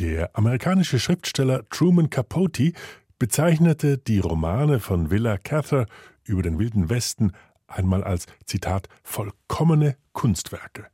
Der amerikanische Schriftsteller Truman Capote bezeichnete die Romane von Willa Cather über den Wilden Westen einmal als Zitat vollkommene Kunstwerke.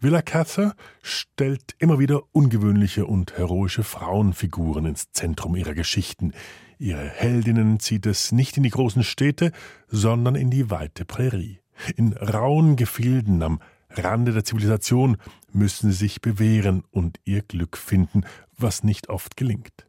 Willa Cather stellt immer wieder ungewöhnliche und heroische Frauenfiguren ins Zentrum ihrer Geschichten. Ihre Heldinnen zieht es nicht in die großen Städte, sondern in die weite Prärie. In rauen Gefilden am Rande der Zivilisation müssen sie sich bewähren und ihr Glück finden, was nicht oft gelingt.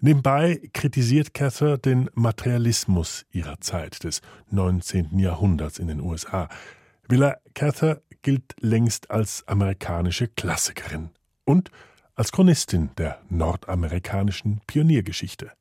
Nebenbei kritisiert Cather den Materialismus ihrer Zeit des 19. Jahrhunderts in den USA. Willa Cather gilt längst als amerikanische Klassikerin und als Chronistin der nordamerikanischen Pioniergeschichte.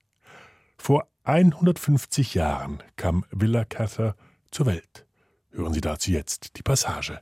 Vor 150 Jahren kam Willa Cather zur Welt. Hören Sie dazu jetzt die Passage.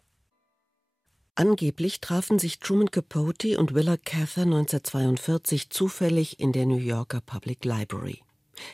Angeblich trafen sich Truman Capote und Willa Cather 1942 zufällig in der New Yorker Public Library.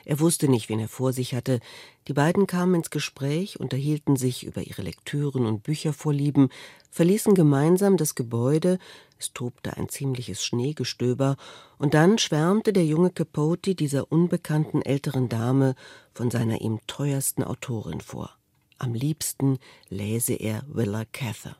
Er wusste nicht, wen er vor sich hatte. Die beiden kamen ins Gespräch, unterhielten sich über ihre Lektüren und Büchervorlieben, verließen gemeinsam das Gebäude, es tobte ein ziemliches Schneegestöber, und dann schwärmte der junge Capote dieser unbekannten älteren Dame von seiner ihm teuersten Autorin vor. Am liebsten läse er Willa Cather.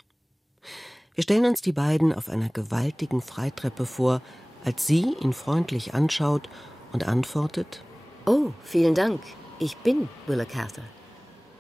Wir stellen uns die beiden auf einer gewaltigen Freitreppe vor, als sie ihn freundlich anschaut und antwortet: Oh, vielen Dank. Ich bin Willa Cather.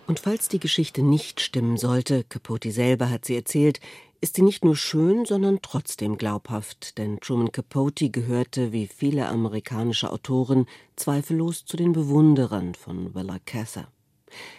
Und falls die Geschichte nicht stimmen sollte, Capote selber hat sie erzählt, ist sie nicht nur schön, sondern trotzdem glaubhaft, denn Truman Capote gehörte, wie viele amerikanische Autoren, zweifellos zu den Bewunderern von Willa Cather.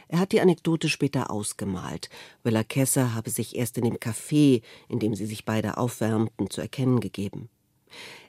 Er hat die Anekdote später ausgemalt. Willa Kesser habe sich erst in dem Café, in dem sie sich beide aufwärmten, zu erkennen gegeben.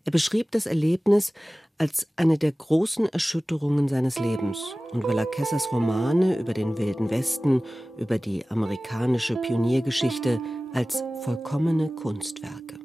Er beschrieb das Erlebnis als eine der großen Erschütterungen seines Lebens und Willa Kessers Romane über den Wilden Westen, über die amerikanische Pioniergeschichte als vollkommene Kunstwerke.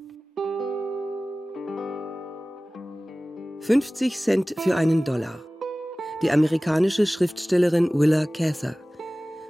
50 Cent für einen Dollar die amerikanische Schriftstellerin Willa Cather.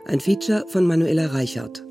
Ein Feature von Manuela Reichert.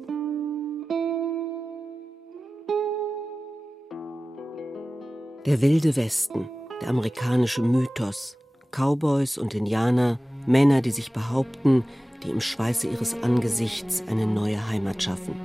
Der wilde Westen, der amerikanische Mythos, Cowboys und Indianer, Männer, die sich behaupten, die im Schweiße ihres Angesichts eine neue Heimat schaffen.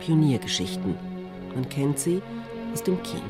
Pioniergeschichten. Man kennt sie aus dem Kino.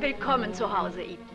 Willkommen zu Hause, Ethan.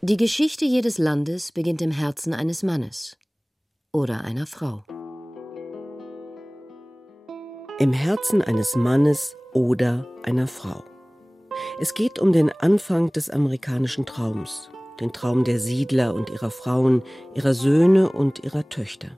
Die Geschichte jedes Landes beginnt im Herzen eines Mannes oder einer Frau. Im Herzen eines Mannes oder einer Frau. Es geht um den Anfang des amerikanischen Traums, den Traum der Siedler und ihrer Frauen, ihrer Söhne und ihrer Töchter.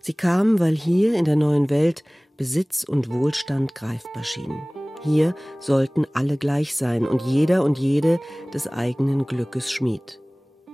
Sie kamen, weil hier in der neuen Welt Besitz und Wohlstand greifbar schienen. Hier sollten alle gleich sein und jeder und jede des eigenen Glückes Schmied.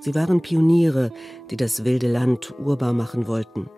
Sie waren Pioniere, die das wilde Land urbar machen wollten.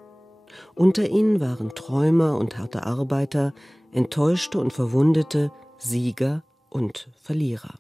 Unter ihnen waren Träumer und harte Arbeiter, Enttäuschte und Verwundete, Sieger und Verlierer.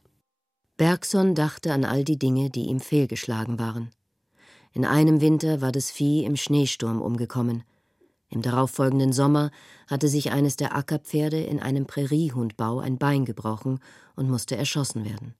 Bergson dachte an all die Dinge, die ihm fehlgeschlagen waren. In einem Winter war das Vieh im Schneesturm umgekommen. Im darauffolgenden Sommer hatte sich eines der Ackerpferde in einem Präriehundbau ein Bein gebrochen und musste erschossen werden.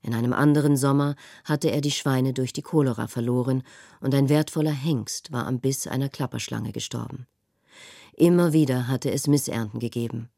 In einem anderen Sommer hatte er die Schweine durch die Cholera verloren und ein wertvoller Hengst war am Biss einer Klapperschlange gestorben. Immer wieder hatte es Missernten gegeben.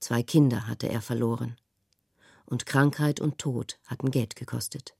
Zwei Kinder hatte er verloren. Und Krankheit und Tod hatten Geld gekostet.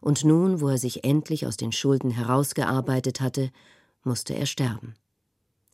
Und nun, wo er sich endlich aus den Schulden herausgearbeitet hatte, musste er sterben.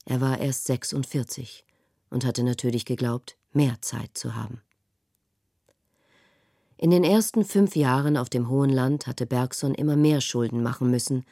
Er war erst 46 und hatte natürlich geglaubt, mehr Zeit zu haben. In den ersten fünf Jahren auf dem Hohen Land hatte Bergson immer mehr Schulden machen müssen,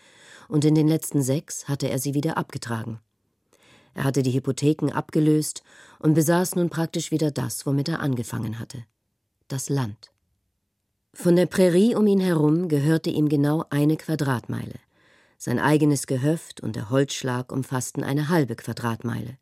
und in den letzten sechs hatte er sie wieder abgetragen. Er hatte die Hypotheken abgelöst und besaß nun praktisch wieder das, womit er angefangen hatte das Land. Von der Prärie um ihn herum gehörte ihm genau eine Quadratmeile. Sein eigenes Gehöft und der Holzschlag umfassten eine halbe Quadratmeile.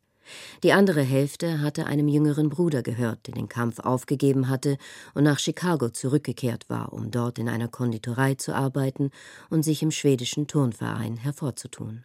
Die andere Hälfte hatte einem jüngeren Bruder gehört, der den Kampf aufgegeben hatte und nach Chicago zurückgekehrt war, um dort in einer Konditorei zu arbeiten und sich im schwedischen Turnverein hervorzutun.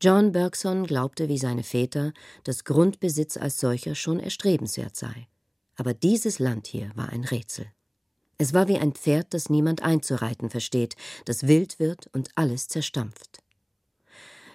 John Bergson glaubte wie seine Väter, dass Grundbesitz als solcher schon erstrebenswert sei. Aber dieses Land hier war ein Rätsel. Es war wie ein Pferd, das niemand einzureiten versteht, das wild wird und alles zerstampft.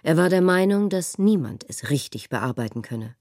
Er war der Meinung, dass niemand es richtig bearbeiten könne.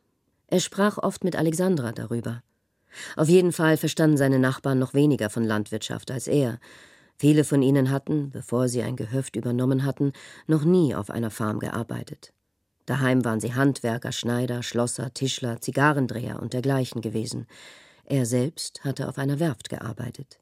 Er sprach oft mit Alexandra darüber. Auf jeden Fall verstanden seine Nachbarn noch weniger von Landwirtschaft als er. Viele von ihnen hatten, bevor sie ein Gehöft übernommen hatten, noch nie auf einer Farm gearbeitet. Daheim waren sie Handwerker, Schneider, Schlosser, Tischler, Zigarrendreher und dergleichen gewesen. Er selbst hatte auf einer Werft gearbeitet.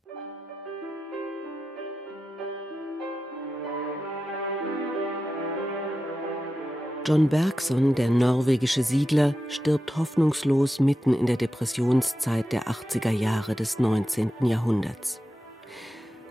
John Bergson, der norwegische Siedler, stirbt hoffnungslos mitten in der Depressionszeit der 80er Jahre des 19. Jahrhunderts.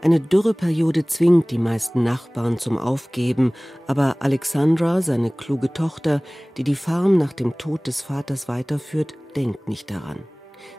Eine Dürreperiode zwingt die meisten Nachbarn zum Aufgeben, aber Alexandra, seine kluge Tochter, die die Farm nach dem Tod des Vaters weiterführt, denkt nicht daran.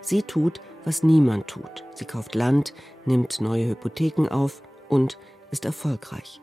Sie tut, was niemand tut. Sie kauft Land, nimmt neue Hypotheken auf und ist erfolgreich.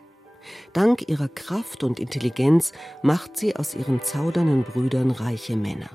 Dank ihrer Kraft und Intelligenz macht sie aus ihren zaudernden Brüdern reiche Männer.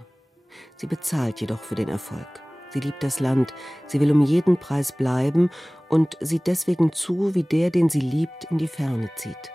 Sie bezahlt jedoch für den Erfolg. Sie liebt das Land, sie will um jeden Preis bleiben und sieht deswegen zu, wie der, den sie liebt, in die Ferne zieht.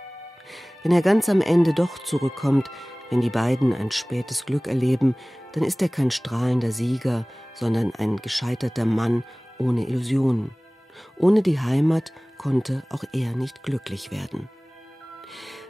Wenn er ganz am Ende doch zurückkommt, wenn die beiden ein spätes Glück erleben, dann ist er kein strahlender Sieger, sondern ein gescheiterter Mann ohne Illusionen. Ohne die Heimat konnte auch er nicht glücklich werden.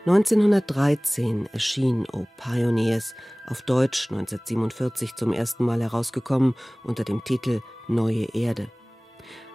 1913 erschien O Pioneers, auf Deutsch 1947 zum ersten Mal herausgekommen unter dem Titel Neue Erde.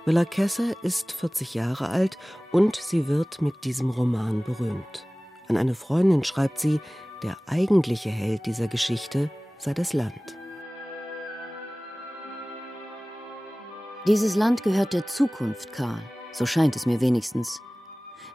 Willa Kesser ist 40 Jahre alt und sie wird mit diesem Roman berühmt. An eine Freundin schreibt sie, der eigentliche Held dieser Geschichte sei das Land. Dieses Land gehört der Zukunft, Karl. So scheint es mir wenigstens.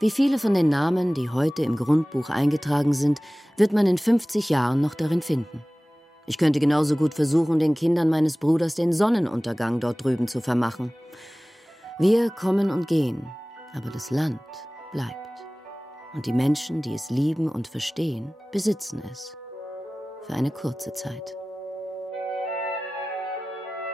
Wie viele von den Namen, die heute im Grundbuch eingetragen sind, wird man in 50 Jahren noch darin finden. Ich könnte genauso gut versuchen, den Kindern meines Bruders den Sonnenuntergang dort drüben zu vermachen. Wir kommen und gehen, aber das Land bleibt. Und die Menschen, die es lieben und verstehen, besitzen es. Für eine kurze Zeit.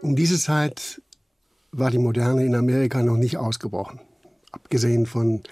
Um diese Zeit war die Moderne in Amerika noch nicht ausgebrochen. Abgesehen von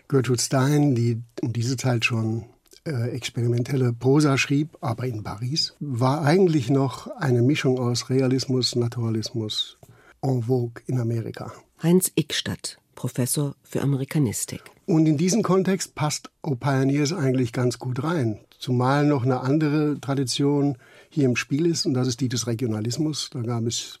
Gertrude Stein, die um diese Zeit schon äh, experimentelle Prosa schrieb, aber in Paris, war eigentlich noch eine Mischung aus Realismus, Naturalismus en vogue in Amerika. Heinz Ickstadt, Professor für Amerikanistik. Und in diesen Kontext passt O Pioneers eigentlich ganz gut rein. Zumal noch eine andere Tradition hier im Spiel ist, und das ist die des Regionalismus. Da gab es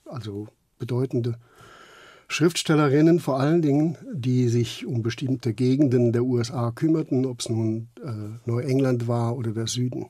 also bedeutende Schriftstellerinnen vor allen Dingen, die sich um bestimmte Gegenden der USA kümmerten, ob es nun äh, Neuengland war oder der Süden.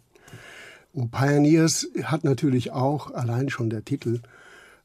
O Pioneers hat natürlich auch, allein schon der Titel,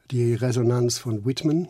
die Resonanz von Whitman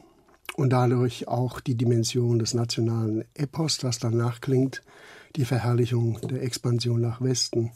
und dadurch auch die Dimension des nationalen Epos, das danach klingt, die Verherrlichung der Expansion nach Westen,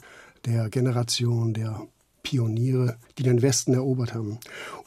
der Generation der Pioniere, die den Westen erobert haben.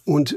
Und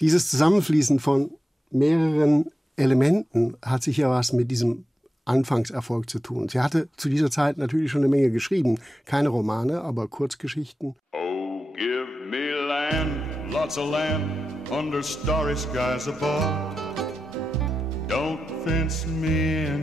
dieses Zusammenfließen von mehreren Elementen hat sicher was mit diesem Anfangserfolg zu tun. Sie hatte zu dieser Zeit natürlich schon eine Menge geschrieben. Keine Romane, aber Kurzgeschichten. Oh, give me land, lots of land, under starry skies above. Fence me in.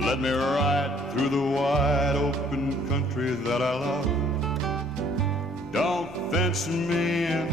Let me ride through the wide open country that I love. Don't fence me in.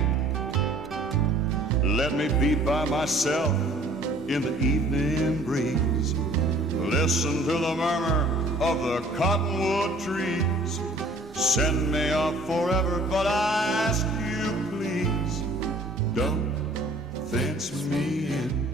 Let me be by myself in the evening breeze. Listen to the murmur of the cottonwood trees. Send me off forever, but I ask you, please, don't fence me in.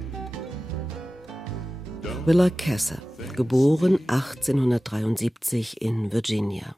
Willa Casser, geboren 1873 in Virginia.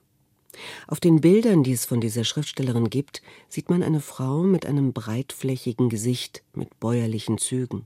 Auf den Bildern, die es von dieser Schriftstellerin gibt, sieht man eine Frau mit einem breitflächigen Gesicht mit bäuerlichen Zügen.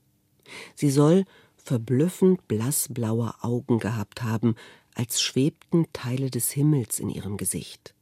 Sie soll verblüffend blassblaue Augen gehabt haben, als schwebten Teile des Himmels in ihrem Gesicht.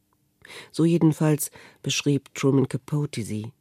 So jedenfalls beschrieb Truman Capote sie.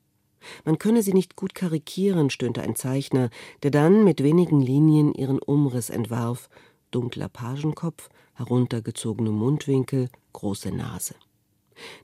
Man könne sie nicht gut karikieren, stöhnte ein Zeichner, der dann mit wenigen Linien ihren Umriss entwarf: dunkler Pagenkopf, heruntergezogene Mundwinkel, große Nase.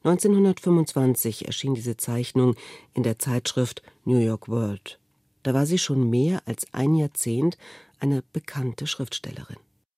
1925 erschien diese Zeichnung in der Zeitschrift New York World. Da war sie schon mehr als ein Jahrzehnt eine bekannte Schriftstellerin.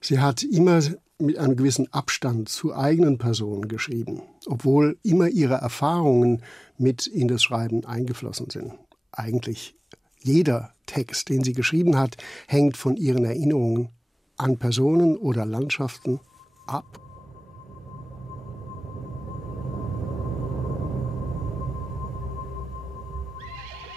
Sie hat immer mit einem gewissen Abstand zu eigenen Personen geschrieben, obwohl immer ihre Erfahrungen mit in das Schreiben eingeflossen sind. Eigentlich jeder Text, den sie geschrieben hat, hängt von ihren Erinnerungen an Personen oder Landschaften ab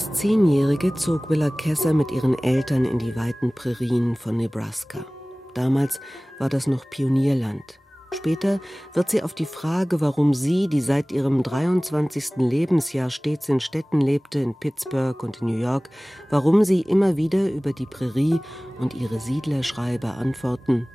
Als Zehnjährige zog Willa Kesser mit ihren Eltern in die weiten Prärien von Nebraska. Damals war das noch Pionierland. Später wird sie auf die Frage, warum sie, die seit ihrem 23. Lebensjahr stets in Städten lebte, in Pittsburgh und in New York, warum sie immer wieder über die Prärie und ihre Siedler schreibe, antworten: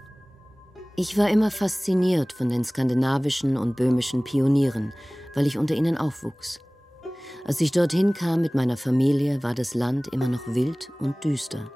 Ich war immer fasziniert von den skandinavischen und böhmischen Pionieren, weil ich unter ihnen aufwuchs. Als ich dorthin kam mit meiner Familie, war das Land immer noch wild und düster.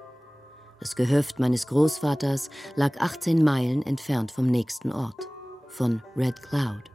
Das Gehöft meines Großvaters lag 18 Meilen entfernt vom nächsten Ort, von Red Cloud.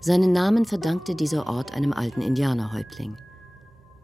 Seinen Namen verdankte dieser Ort einem alten Indianerhäuptling.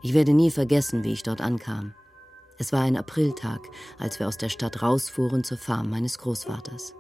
Ich werde nie vergessen, wie ich dort ankam. Es war ein Apriltag, als wir aus der Stadt rausfuhren zur Farm meines Großvaters.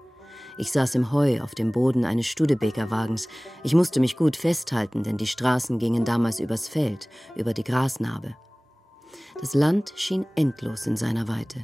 Ich saß im Heu auf dem Boden eines Studebakerwagens. Ich musste mich gut festhalten, denn die Straßen gingen damals übers Feld, über die Grasnarbe. Das Land schien endlos in seiner Weite.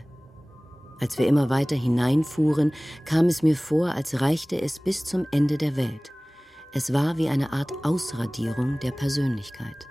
Als wir immer weiter hineinfuhren, kam es mir vor, als reichte es bis zum Ende der Welt. Es war wie eine Art Ausradierung der Persönlichkeit.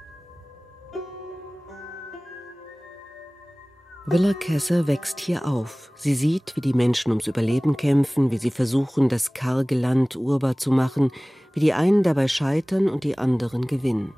Willa Kesser wächst hier auf. Sie sieht, wie die Menschen ums Überleben kämpfen, wie sie versuchen, das karge Land urbar zu machen, wie die einen dabei scheitern und die anderen gewinnen.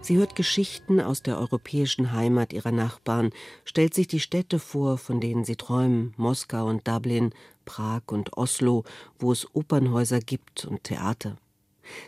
Sie hört Geschichten aus der europäischen Heimat ihrer Nachbarn, stellt sich die Städte vor, von denen sie träumen, Moskau und Dublin, Prag und Oslo, wo es Opernhäuser gibt und Theater.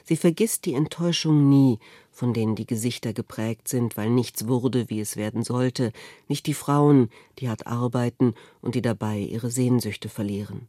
Sie vergisst die Enttäuschung nie, von denen die Gesichter geprägt sind, weil nichts wurde, wie es werden sollte, nicht die Frauen, die hart arbeiten und die dabei ihre Sehnsüchte verlieren.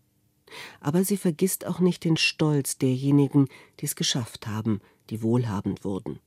Aber sie vergisst auch nicht den Stolz derjenigen, die es geschafft haben, die wohlhabend wurden.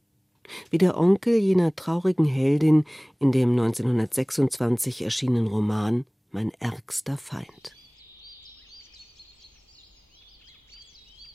Wie der Onkel jener traurigen Heldin in dem 1926 erschienenen Roman Mein ärgster Feind.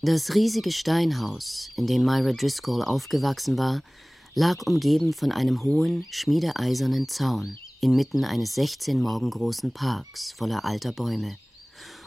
Das riesige Steinhaus, in dem Myra Driscoll aufgewachsen war, lag umgeben von einem hohen, schmiedeeisernen Zaun inmitten eines 16 Morgen großen Parks voller alter Bäume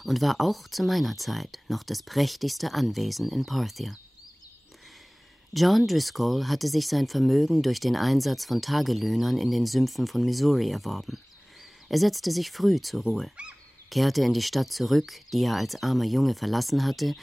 und war auch zu meiner Zeit noch das prächtigste Anwesen in Parthia. John Driscoll hatte sich sein Vermögen durch den Einsatz von Tagelöhnern in den Sümpfen von Missouri erworben. Er setzte sich früh zur Ruhe, kehrte in die Stadt zurück, die er als armer Junge verlassen hatte,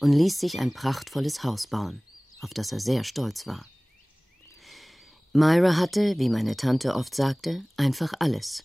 und ließ sich ein prachtvolles Haus bauen, auf das er sehr stolz war. Myra hatte, wie meine Tante oft sagte, einfach alles.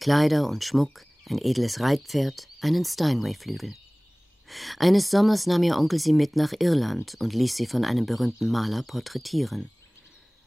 Kleider und Schmuck, ein edles Reitpferd, einen Steinway-Flügel. Eines Sommers nahm ihr Onkel sie mit nach Irland und ließ sie von einem berühmten Maler porträtieren.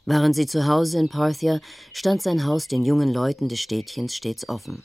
Waren sie zu Hause in Parthia, stand sein Haus den jungen Leuten des Städtchens stets offen.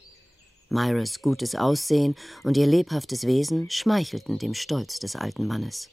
Myras gutes Aussehen und ihr lebhaftes Wesen schmeichelten dem Stolz des alten Mannes.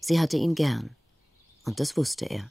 Sie hatte ihn gern, und das wusste er.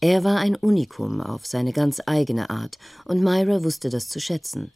Er war ein Unikum auf seine ganz eigene Art, und Myra wusste das zu schätzen,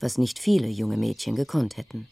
was nicht viele junge Mädchen gekonnt hätten.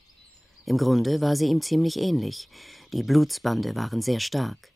Im Grunde war sie ihm ziemlich ähnlich, die Blutsbande waren sehr stark.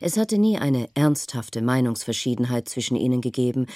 Es hatte nie eine ernsthafte Meinungsverschiedenheit zwischen ihnen gegeben,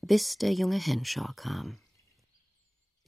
bis der junge Henshaw kam.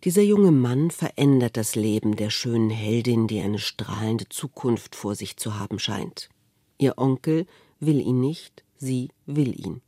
Dieser junge Mann verändert das Leben der schönen Heldin, die eine strahlende Zukunft vor sich zu haben scheint. Ihr Onkel will ihn nicht, sie will ihn.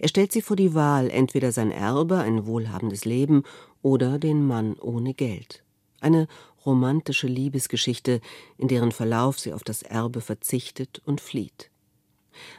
Er stellt sie vor die Wahl, entweder sein Erbe, ein wohlhabendes Leben, oder den Mann ohne Geld. Eine romantische Liebesgeschichte, in deren Verlauf sie auf das Erbe verzichtet und flieht.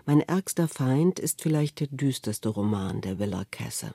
Mein ärgster Feind ist vielleicht der düsterste Roman der Villa Casser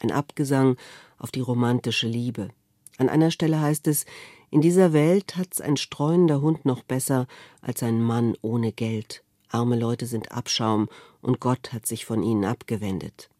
ein Abgesang auf die romantische Liebe. An einer Stelle heißt es, In dieser Welt hat's ein streunender Hund noch besser als ein Mann ohne Geld. Arme Leute sind Abschaum und Gott hat sich von ihnen abgewendet.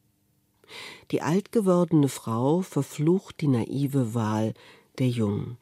Die alt gewordene Frau verflucht die naive Wahl der Jungen.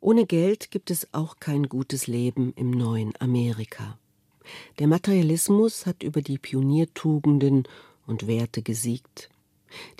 Ohne Geld gibt es auch kein gutes Leben im neuen Amerika. Der Materialismus hat über die Pioniertugenden und Werte gesiegt.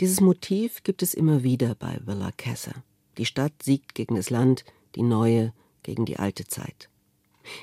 Dieses Motiv gibt es immer wieder bei Willa Casser. Die Stadt siegt gegen das Land, die neue gegen die alte Zeit.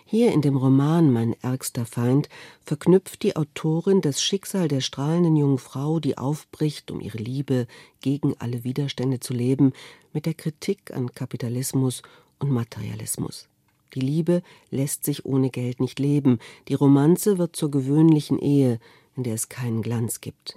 Hier in dem Roman Mein ärgster Feind verknüpft die Autorin das Schicksal der strahlenden jungen Frau, die aufbricht, um ihre Liebe gegen alle Widerstände zu leben, mit der Kritik an Kapitalismus und Materialismus. Die Liebe lässt sich ohne Geld nicht leben, die Romanze wird zur gewöhnlichen Ehe, in der es keinen Glanz gibt.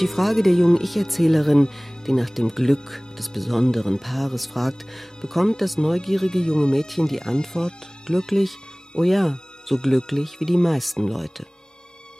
Die Frage der jungen Ich-Erzählerin, die nach dem Glück des besonderen Paares fragt, bekommt das neugierige junge Mädchen die Antwort: glücklich, oh ja, so glücklich wie die meisten Leute.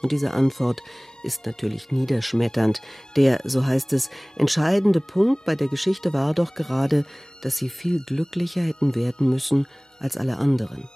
Und diese Antwort ist natürlich niederschmetternd. Der, so heißt es, entscheidende Punkt bei der Geschichte war doch gerade, dass sie viel glücklicher hätten werden müssen als alle anderen.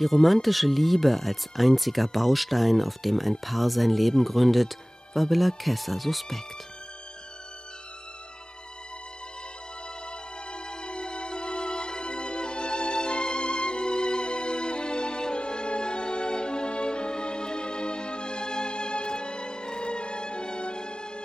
Die romantische Liebe als einziger Baustein, auf dem ein Paar sein Leben gründet, war Villa Kessa suspekt.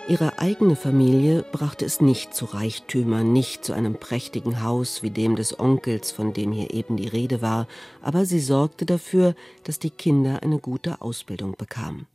Ihre eigene Familie brachte es nicht zu Reichtümern, nicht zu einem prächtigen Haus wie dem des Onkels, von dem hier eben die Rede war, aber sie sorgte dafür, dass die Kinder eine gute Ausbildung bekamen.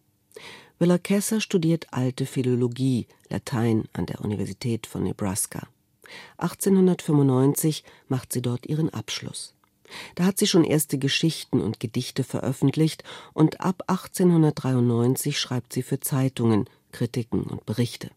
Willa Kesser studiert alte Philologie, Latein an der Universität von Nebraska. 1895 macht sie dort ihren Abschluss. Da hat sie schon erste Geschichten und Gedichte veröffentlicht und ab 1893 schreibt sie für Zeitungen, Kritiken und Berichte.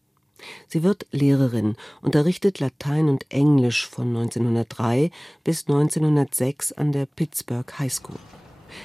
Sie wird Lehrerin, unterrichtet Latein und Englisch von 1903 bis 1906 an der Pittsburgh High School.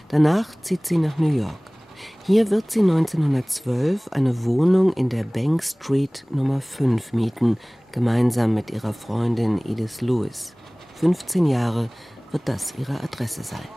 Danach zieht sie nach New York. Hier wird sie 1912 eine Wohnung in der Bank Street Nummer 5 mieten, gemeinsam mit ihrer Freundin Edith Lewis. 15 Jahre wird das ihre Adresse sein.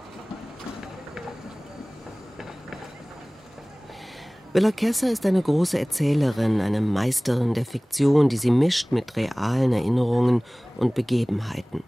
Willa Kesser ist eine große Erzählerin, eine Meisterin der Fiktion, die sie mischt mit realen Erinnerungen und Begebenheiten.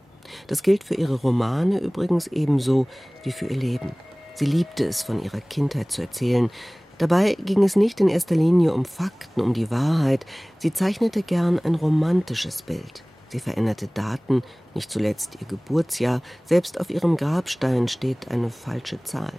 Das gilt für ihre Romane übrigens ebenso wie für ihr Leben. Sie liebte es, von ihrer Kindheit zu erzählen. Dabei ging es nicht in erster Linie um Fakten, um die Wahrheit. Sie zeichnete gern ein romantisches Bild. Sie veränderte Daten, nicht zuletzt ihr Geburtsjahr. Selbst auf ihrem Grabstein steht eine falsche Zahl.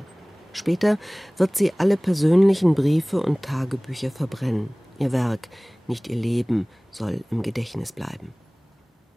Später wird sie alle persönlichen Briefe und Tagebücher verbrennen. Ihr Werk, nicht ihr Leben, soll im Gedächtnis bleiben.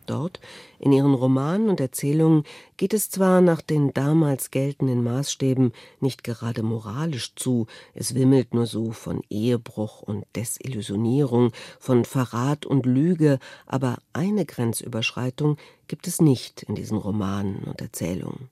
Dort, in ihren Romanen und Erzählungen, geht es zwar nach den damals geltenden Maßstäben nicht gerade moralisch zu, es wimmelt nur so von Ehebruch und Desillusionierung, von Verrat und Lüge, aber eine Grenzüberschreitung gibt es nicht in diesen Romanen und Erzählungen.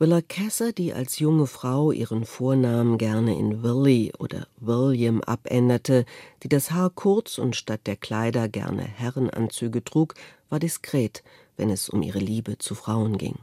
Willa Casser, die als junge Frau ihren Vornamen gerne in Willie oder William abänderte, die das Haar kurz und statt der Kleider gerne Herrenanzüge trug, war diskret, wenn es um ihre Liebe zu Frauen ging.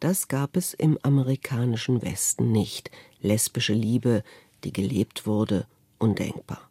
Das gab es im amerikanischen Westen nicht. Lesbische Liebe, die gelebt wurde, undenkbar.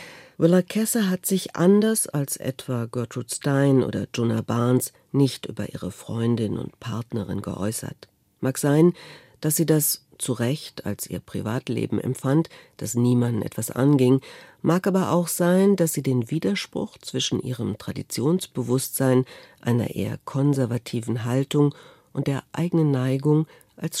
Willa Casser hat sich anders als etwa Gertrude Stein oder Jonah Barnes nicht über ihre Freundin und Partnerin geäußert. Mag sein, dass sie das zu Recht als ihr Privatleben empfand, das niemanden etwas anging, mag aber auch sein, dass sie den Widerspruch zwischen ihrem Traditionsbewusstsein, einer eher konservativen Haltung und der eigenen Neigung als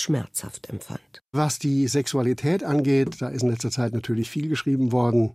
schmerzhaft empfand. Was die Sexualität angeht, da ist in letzter Zeit natürlich viel geschrieben worden.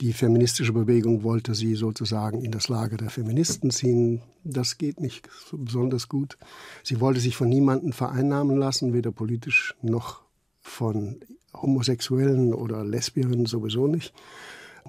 Die feministische Bewegung wollte sie sozusagen in das Lager der Feministen ziehen. Das geht nicht so besonders gut. Sie wollte sich von niemandem vereinnahmen lassen, weder politisch noch von Homosexuellen oder Lesbierinnen sowieso nicht.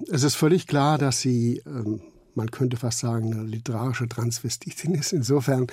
Es ist völlig klar, dass sie, ähm, man könnte fast sagen, eine literarische Transvestitin ist. Insofern,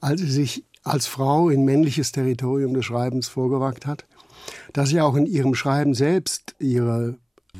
als sie sich als Frau in männliches Territorium des Schreibens vorgewagt hat, dass sie auch in ihrem Schreiben selbst ihre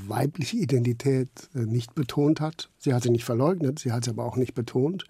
weibliche Identität äh, nicht betont hat. Sie hat sie nicht verleugnet, sie hat sie aber auch nicht betont.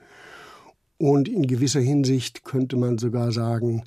Und in gewisser Hinsicht könnte man sogar sagen,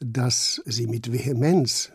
dass sie mit Vehemenz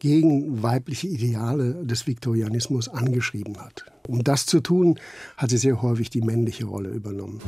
gegen weibliche Ideale des Viktorianismus angeschrieben hat. Um das zu tun, hat sie sehr häufig die männliche Rolle übernommen.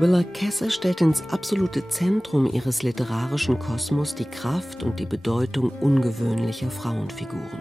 Willa Kesser stellt ins absolute Zentrum ihres literarischen Kosmos die Kraft und die Bedeutung ungewöhnlicher Frauenfiguren.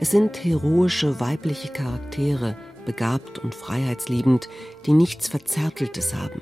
Es sind heroische weibliche Charaktere, begabt und freiheitsliebend, die nichts Verzärteltes haben.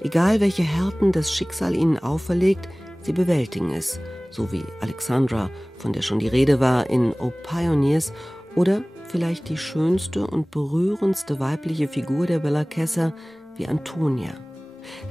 Egal welche Härten das Schicksal ihnen auferlegt, sie bewältigen es, so wie Alexandra, von der schon die Rede war in O Pioneers, oder vielleicht die schönste und berührendste weibliche Figur der Bella Kesser, wie Antonia.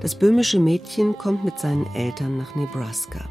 Das böhmische Mädchen kommt mit seinen Eltern nach Nebraska.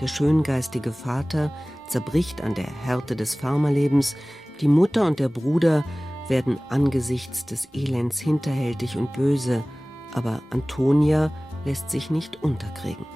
Der schöngeistige Vater zerbricht an der Härte des Farmerlebens, die Mutter und der Bruder werden angesichts des Elends hinterhältig und böse, aber Antonia lässt sich nicht unterkriegen.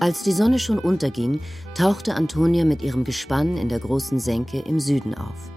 Als die Sonne schon unterging, tauchte Antonia mit ihrem Gespann in der großen Senke im Süden auf.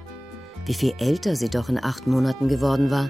Wie viel älter sie doch in acht Monaten geworden war.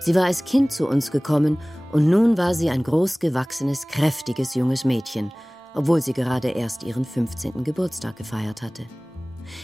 Sie war als Kind zu uns gekommen und nun war sie ein großgewachsenes, kräftiges junges Mädchen, obwohl sie gerade erst ihren 15. Geburtstag gefeiert hatte.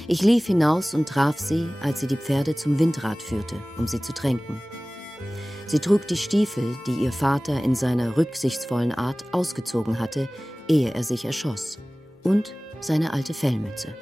Ich lief hinaus und traf sie, als sie die Pferde zum Windrad führte, um sie zu tränken. Sie trug die Stiefel, die ihr Vater in seiner rücksichtsvollen Art ausgezogen hatte, ehe er sich erschoss, und seine alte Fellmütze.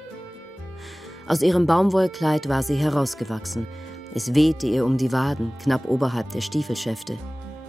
Aus ihrem Baumwollkleid war sie herausgewachsen. Es wehte ihr um die Waden, knapp oberhalb der Stiefelschäfte.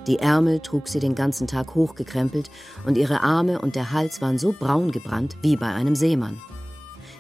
Die Ärmel trug sie den ganzen Tag hochgekrempelt und ihre Arme und der Hals waren so braun gebrannt wie bei einem Seemann.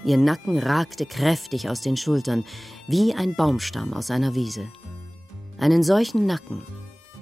Ihr Nacken ragte kräftig aus den Schultern, wie ein Baumstamm aus einer Wiese. Einen solchen Nacken,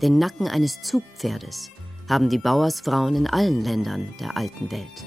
den Nacken eines Zugpferdes, haben die Bauersfrauen in allen Ländern der alten Welt.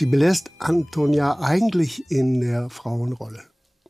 Sie belässt Antonia eigentlich in der Frauenrolle.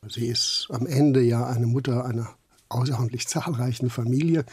Sie ist am Ende ja eine Mutter einer außerordentlich zahlreichen Familie,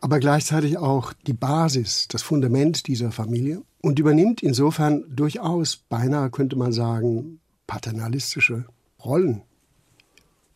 aber gleichzeitig auch die Basis, das Fundament dieser Familie und übernimmt insofern durchaus, beinahe könnte man sagen, paternalistische Rollen.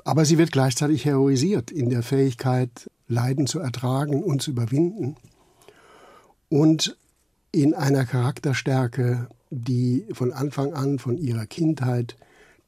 Aber sie wird gleichzeitig heroisiert in der Fähigkeit, Leiden zu ertragen und zu überwinden und in einer Charakterstärke, die von Anfang an, von ihrer Kindheit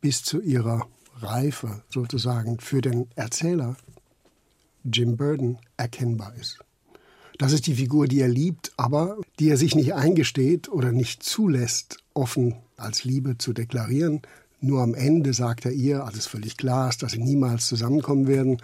bis zu ihrer Reife sozusagen für den Erzähler Jim Burden erkennbar ist. Das ist die Figur, die er liebt, aber die er sich nicht eingesteht oder nicht zulässt, offen als Liebe zu deklarieren. Nur am Ende sagt er ihr, als es völlig klar ist, dass sie niemals zusammenkommen werden,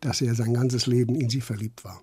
dass er sein ganzes Leben in sie verliebt war.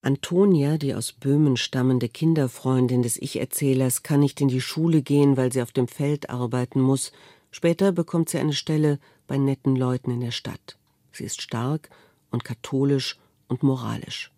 Antonia, die aus Böhmen stammende Kinderfreundin des Ich-Erzählers, kann nicht in die Schule gehen, weil sie auf dem Feld arbeiten muss. Später bekommt sie eine Stelle bei netten Leuten in der Stadt. Sie ist stark und katholisch und moralisch.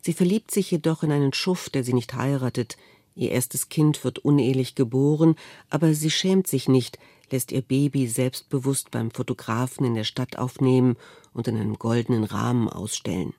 Sie verliebt sich jedoch in einen Schuft, der sie nicht heiratet. Ihr erstes Kind wird unehelich geboren, aber sie schämt sich nicht, lässt ihr Baby selbstbewusst beim Fotografen in der Stadt aufnehmen und in einem goldenen Rahmen ausstellen.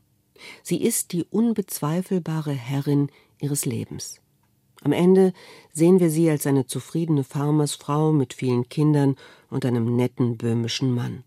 Sie ist die unbezweifelbare Herrin ihres Lebens. Am Ende sehen wir sie als eine zufriedene Farmersfrau mit vielen Kindern und einem netten böhmischen Mann.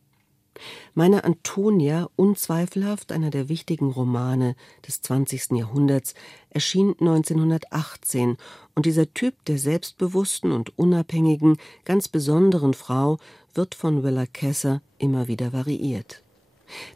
Meine Antonia, unzweifelhaft einer der wichtigen Romane des 20. Jahrhunderts, erschien 1918 und dieser Typ der selbstbewussten und unabhängigen, ganz besonderen Frau wird von Willa Kesser immer wieder variiert.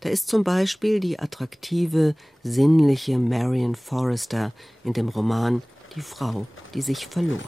Da ist zum Beispiel die attraktive, sinnliche Marion Forrester in dem Roman Die Frau, die sich verlor.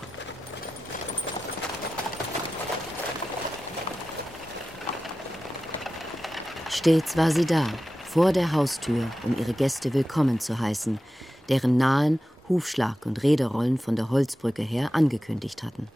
Stets war sie da, vor der Haustür, um ihre Gäste willkommen zu heißen, deren nahen Hufschlag und Räderrollen von der Holzbrücke her angekündigt hatten.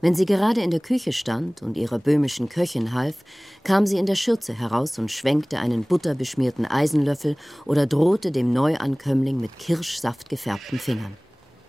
Wenn sie gerade in der Küche stand und ihrer böhmischen Köchin half, kam sie in der Schürze heraus und schwenkte einen butterbeschmierten Eisenlöffel oder drohte dem Neuankömmling mit Kirschsaft gefärbten Fingern.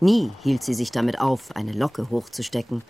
Nie hielt sie sich damit auf, eine Locke hochzustecken.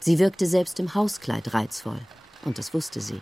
Sie wirkte selbst im Hauskleid reizvoll. Und das wusste sie.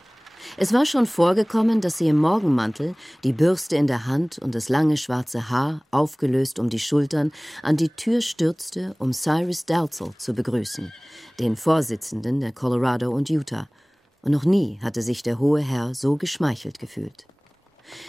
Es war schon vorgekommen, dass sie im Morgenmantel, die Bürste in der Hand und das lange schwarze Haar, aufgelöst um die Schultern, an die Tür stürzte, um Cyrus Dalzell zu begrüßen, den Vorsitzenden der Colorado und Utah. Und noch nie hatte sich der hohe Herr so geschmeichelt gefühlt.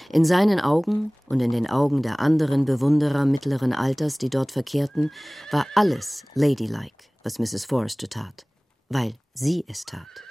In seinen Augen und in den Augen der anderen Bewunderer mittleren Alters, die dort verkehrten, war alles ladylike, was Mrs. Forrester tat, weil sie es tat.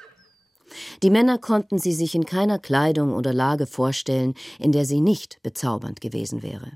Die Männer konnten sie sich in keiner Kleidung oder Lage vorstellen, in der sie nicht bezaubernd gewesen wäre.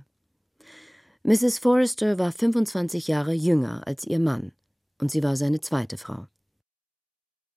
Mrs. Forrester war 25 Jahre jünger als ihr Mann, und sie war seine zweite Frau.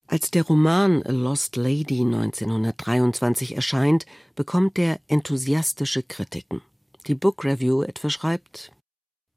Als der Roman A Lost Lady 1923 erscheint, bekommt er enthusiastische Kritiken. Die Book Review etwa schreibt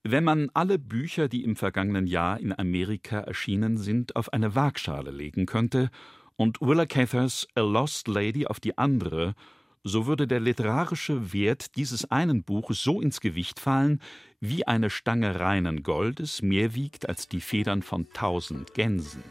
Wenn man alle Bücher, die im vergangenen Jahr in Amerika erschienen sind, auf eine Waagschale legen könnte und Willa Cathers A Lost Lady auf die andere, so würde der literarische Wert dieses einen Buches so ins Gewicht fallen, wie eine Stange reinen Goldes mehr wiegt als die Federn von tausend Gänsen.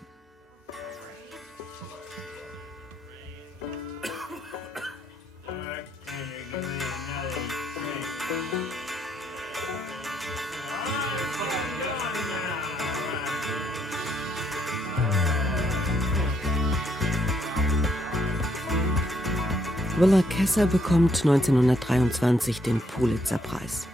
Willa Kesser bekommt 1923 den Pulitzer-Preis.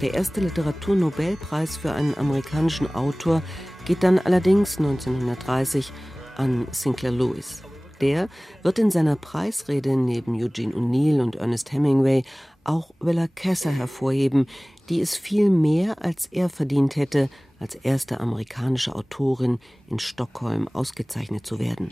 Der erste Literaturnobelpreis für einen amerikanischen Autor geht dann allerdings 1930 an Sinclair Lewis. Der wird in seiner Preisrede neben Eugene O'Neill und Ernest Hemingway auch Willa Kesser hervorheben, die es viel mehr als er verdient hätte, als erste amerikanische Autorin in Stockholm ausgezeichnet zu werden.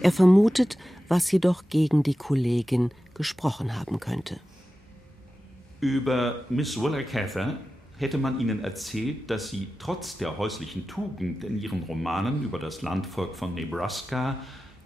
Er vermutet, was jedoch gegen die Kollegin gesprochen haben könnte. Über Miss Willa Cather hätte man ihnen erzählt, dass sie trotz der häuslichen Tugend in ihren Romanen über das Landvolk von Nebraska,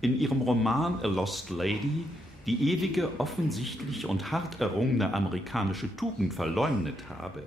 in ihrem Roman A Lost Lady die ewige, offensichtlich und hart errungene amerikanische Tugend verleumdet habe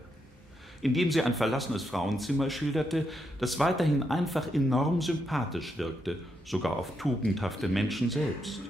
indem sie ein verlassenes Frauenzimmer schilderte, das weiterhin einfach enorm sympathisch wirkte, sogar auf tugendhafte Menschen selbst,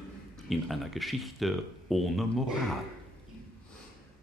in einer Geschichte ohne Moral.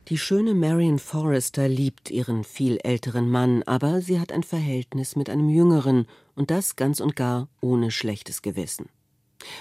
Die schöne Marion Forrester liebt ihren viel älteren Mann, aber sie hat ein Verhältnis mit einem jüngeren, und das ganz und gar ohne schlechtes Gewissen.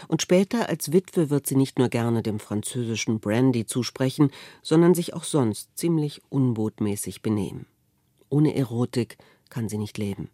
Und später als Witwe wird sie nicht nur gerne dem französischen Brandy zusprechen, sondern sich auch sonst ziemlich unbotmäßig benehmen. Ohne Erotik kann sie nicht leben.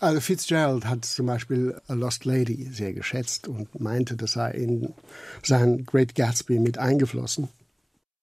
Also Fitzgerald hat zum Beispiel A Lost Lady sehr geschätzt und meinte, das sei in sein Great Gatsby mit eingeflossen.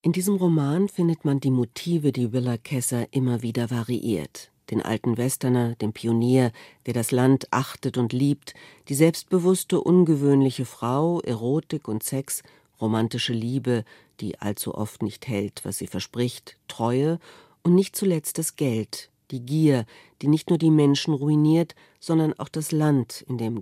In diesem Roman findet man die Motive, die Willa Kesser immer wieder variiert. Den alten Westerner, den Pionier, der das Land achtet und liebt, die selbstbewusste, ungewöhnliche Frau, Erotik und Sex, romantische Liebe, die allzu oft nicht hält, was sie verspricht, Treue und nicht zuletzt das Geld, die Gier, die nicht nur die Menschen ruiniert, sondern auch das Land, in dem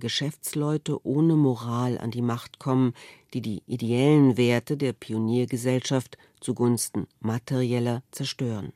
Geschäftsleute ohne Moral an die Macht kommen, die die ideellen Werte der Pioniergesellschaft zugunsten materieller zerstören.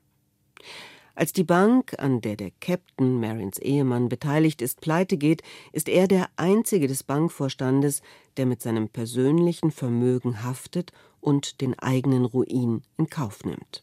Als die Bank, an der der Captain, Marions Ehemann, beteiligt ist, pleite geht, ist er der einzige des Bankvorstandes, der mit seinem persönlichen Vermögen haftet und den eigenen Ruin in Kauf nimmt.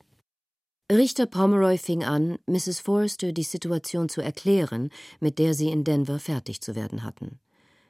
Richter Pomeroy fing an, Mrs. Forrester die Situation zu erklären, mit der sie in Denver fertig zu werden hatten.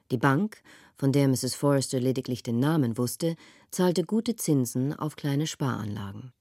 Die Bank, von der Mrs. Forrester lediglich den Namen wusste, zahlte gute Zinsen auf kleine Sparanlagen.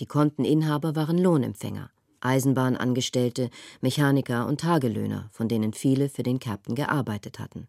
Die Konteninhaber waren Lohnempfänger, Eisenbahnangestellte, Mechaniker und Tagelöhner, von denen viele für den Captain gearbeitet hatten.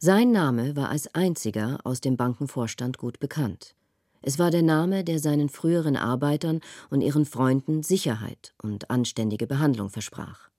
Sein Name war als einziger aus dem Bankenvorstand gut bekannt. Es war der Name, der seinen früheren Arbeitern und ihren Freunden Sicherheit und anständige Behandlung versprach.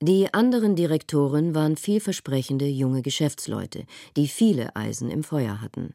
Die anderen Direktoren waren vielversprechende junge Geschäftsleute, die viele Eisen im Feuer hatten.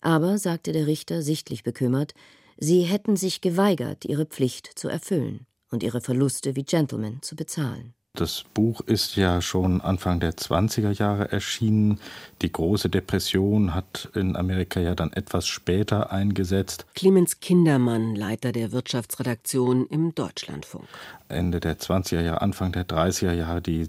Aber, sagte der Richter sichtlich bekümmert, sie hätten sich geweigert, ihre Pflicht zu erfüllen und ihre Verluste wie Gentlemen zu bezahlen. Das Buch ist ja schon Anfang der 20er Jahre erschienen. Die große Depression hat in Amerika ja dann etwas später eingesetzt. Clemens Kindermann, Leiter der Wirtschaftsredaktion im Deutschlandfunk. Ende der 20er Jahre, Anfang der 30er Jahre, die,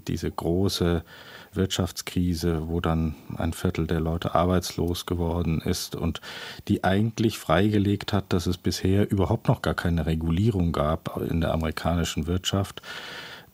diese große Wirtschaftskrise, wo dann ein Viertel der Leute arbeitslos geworden ist und die eigentlich freigelegt hat, dass es bisher überhaupt noch gar keine Regulierung gab in der amerikanischen Wirtschaft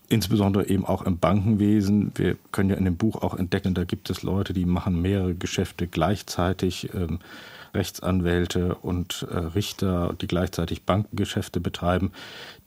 insbesondere eben auch im Bankenwesen. Wir können ja in dem Buch auch entdecken, da gibt es Leute, die machen mehrere Geschäfte gleichzeitig, ähm, Rechtsanwälte und äh, Richter, die gleichzeitig Bankengeschäfte betreiben.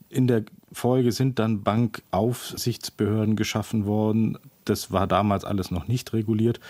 In der Folge sind dann Bankaufsichtsbehörden geschaffen worden. Das war damals alles noch nicht reguliert.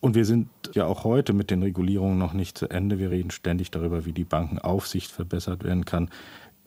Und wir sind ja auch heute mit den Regulierungen noch nicht zu Ende. Wir reden ständig darüber, wie die Bankenaufsicht verbessert werden kann.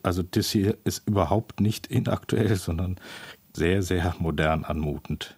Also das hier ist überhaupt nicht inaktuell, sondern sehr, sehr modern anmutend.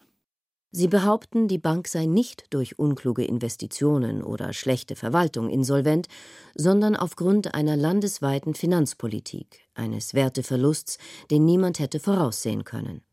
Sie behaupten, die Bank sei nicht durch unkluge Investitionen oder schlechte Verwaltung insolvent, sondern aufgrund einer landesweiten Finanzpolitik, eines Werteverlusts, den niemand hätte voraussehen können.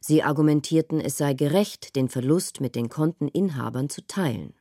Sie argumentierten, es sei gerecht, den Verlust mit den Konteninhabern zu teilen,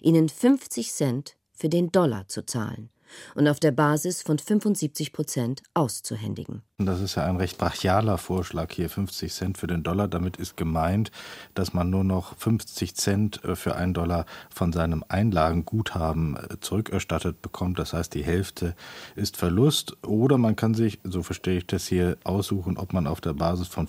ihnen 50 Cent für den Dollar zu zahlen und auf der Basis von 75 Prozent auszuhändigen. Das ist ja ein recht brachialer Vorschlag hier, 50 Cent für den Dollar. Damit ist gemeint, dass man nur noch 50 Cent äh, für einen Dollar von seinem Einlagenguthaben äh, zurückerstattet bekommt. Das heißt, die Hälfte ist Verlust. Oder man kann sich, so verstehe ich das hier, aussuchen, ob man auf der Basis von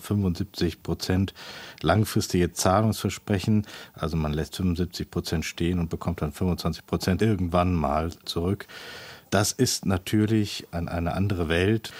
75 Prozent langfristige Zahlungsversprechen, also man lässt 75 Prozent stehen und bekommt dann 25 Prozent irgendwann mal zurück. Das ist natürlich eine andere Welt.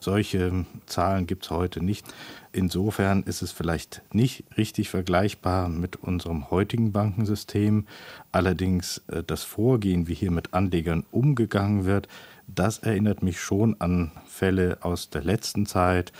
Solche Zahlen gibt es heute nicht. Insofern ist es vielleicht nicht richtig vergleichbar mit unserem heutigen Bankensystem. Allerdings äh, das Vorgehen, wie hier mit Anlegern umgegangen wird, das erinnert mich schon an Fälle aus der letzten Zeit,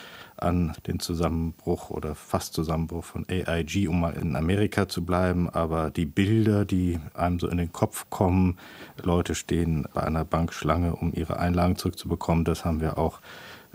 an den Zusammenbruch oder fast Zusammenbruch von AIG, um mal in Amerika zu bleiben. Aber die Bilder, die einem so in den Kopf kommen, Leute stehen bei einer Bankschlange, um ihre Einlagen zurückzubekommen, das haben wir auch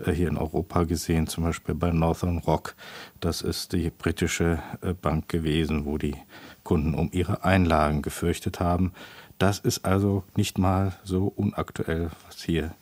äh, hier in Europa gesehen, zum Beispiel bei Northern Rock. Das ist die britische äh, Bank gewesen, wo die Kunden um ihre Einlagen gefürchtet haben. Das ist also nicht mal so unaktuell, was hier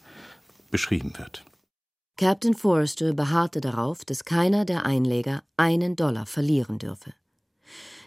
beschrieben wird. Captain Forrester beharrte darauf, dass keiner der Einleger einen Dollar verlieren dürfe.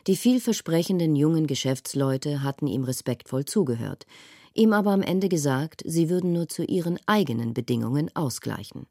Die vielversprechenden jungen Geschäftsleute hatten ihm respektvoll zugehört, ihm aber am Ende gesagt, sie würden nur zu ihren eigenen Bedingungen ausgleichen.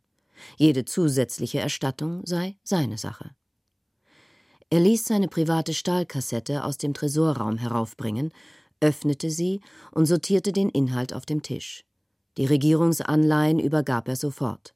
Jede zusätzliche Erstattung sei seine Sache. Er ließ seine private Stahlkassette aus dem Tresorraum heraufbringen, öffnete sie und sortierte den Inhalt auf dem Tisch. Die Regierungsanleihen übergab er sofort.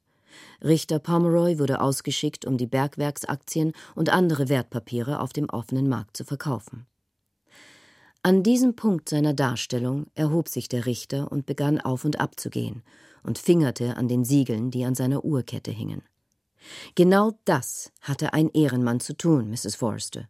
Richter Pomeroy wurde ausgeschickt, um die Bergwerksaktien und andere Wertpapiere auf dem offenen Markt zu verkaufen. An diesem Punkt seiner Darstellung erhob sich der Richter und begann auf und ab zu gehen und fingerte an den Siegeln, die an seiner Uhrkette hingen. Genau das hatte ein Ehrenmann zu tun, Mrs. Forrester.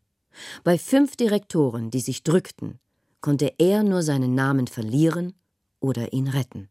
Bei fünf Direktoren, die sich drückten, konnte er nur seinen Namen verlieren oder ihn retten.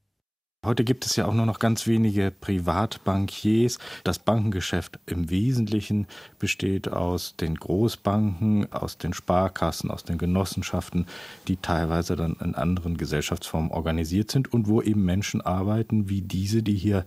Heute gibt es ja auch nur noch ganz wenige Privatbankiers. Das Bankengeschäft im Wesentlichen besteht aus den Großbanken, aus den Sparkassen, aus den Genossenschaften, die teilweise dann in anderen Gesellschaftsformen organisiert sind und wo eben Menschen arbeiten wie diese, die hier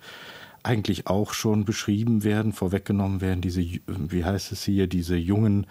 eigentlich auch schon beschrieben werden, vorweggenommen werden, diese, wie heißt es hier, diese jungen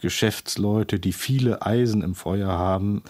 Geschäftsleute, die viele Eisen im Feuer haben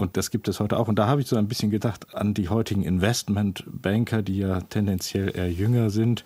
und das gibt es heute auch. Und da habe ich so ein bisschen gedacht an die heutigen Investmentbanker, die ja tendenziell eher jünger sind,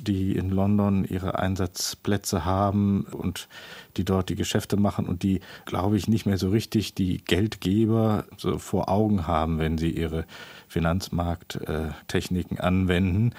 die in London ihre Einsatzplätze haben und die dort die Geschäfte machen und die, glaube ich, nicht mehr so richtig die Geldgeber so vor Augen haben, wenn sie ihre Finanzmarkttechniken anwenden.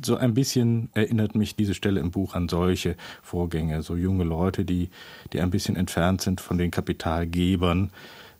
So ein bisschen erinnert mich diese Stelle im Buch an solche Vorgänge, so junge Leute, die, die ein bisschen entfernt sind von den Kapitalgebern,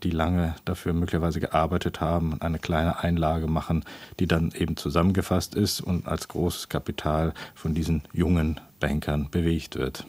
die lange dafür möglicherweise gearbeitet haben und eine kleine Einlage machen, die dann eben zusammengefasst ist und als großes Kapital von diesen jungen Bankern bewegt wird.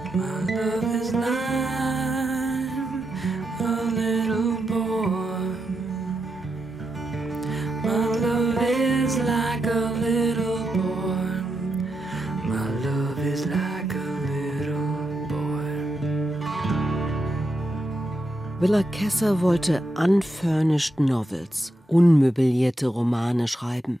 Kesser wollte unfurnished novels, unmöblierte Romane schreiben.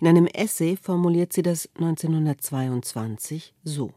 In einem Essay formuliert sie das 1922 so.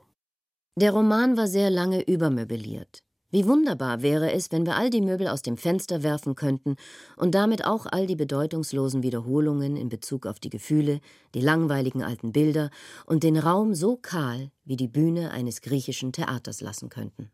Der Roman war sehr lange übermöbliert. Wie wunderbar wäre es, wenn wir all die Möbel aus dem Fenster werfen könnten und damit auch all die bedeutungslosen Wiederholungen in Bezug auf die Gefühle, die langweiligen alten Bilder und den Raum so kahl wie die Bühne eines griechischen Theaters lassen könnten.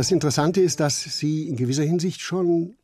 Das Interessante ist, dass sie in gewisser Hinsicht schon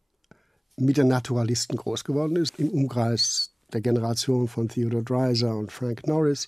mit den Naturalisten groß geworden ist, im Umkreis der Generation von Theodore Dreiser und Frank Norris.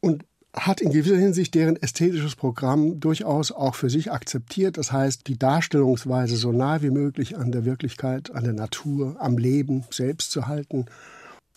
Und hat in gewisser Hinsicht deren ästhetisches Programm durchaus auch für sich akzeptiert. Das heißt, die Darstellungsweise so nah wie möglich an der Wirklichkeit, an der Natur, am Leben selbst zu halten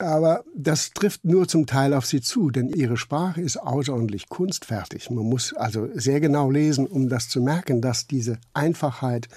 aber das trifft nur zum Teil auf sie zu, denn ihre Sprache ist außerordentlich kunstfertig. Man muss also sehr genau lesen, um das zu merken, dass diese Einfachheit,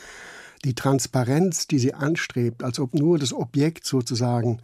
die Transparenz, die sie anstrebt, als ob nur das Objekt sozusagen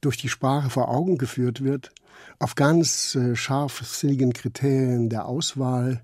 durch die Sprache vor Augen geführt wird, auf ganz äh, scharfsinnigen Kriterien der Auswahl,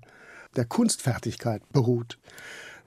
der Kunstfertigkeit beruht.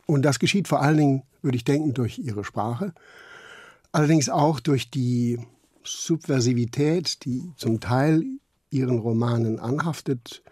Und das geschieht vor allen Dingen, würde ich denken, durch ihre Sprache, allerdings auch durch die Subversivität, die zum Teil ihren Romanen anhaftet,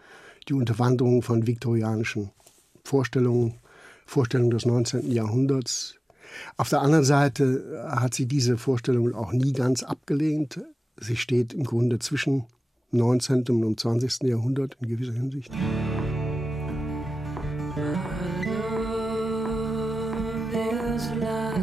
die Unterwanderung von viktorianischen Vorstellungen, Vorstellungen des 19. Jahrhunderts. Auf der anderen Seite hat sie diese Vorstellungen auch nie ganz abgelehnt. Sie steht im Grunde zwischen 19. und 20. Jahrhundert in gewisser Hinsicht. like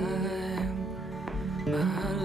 a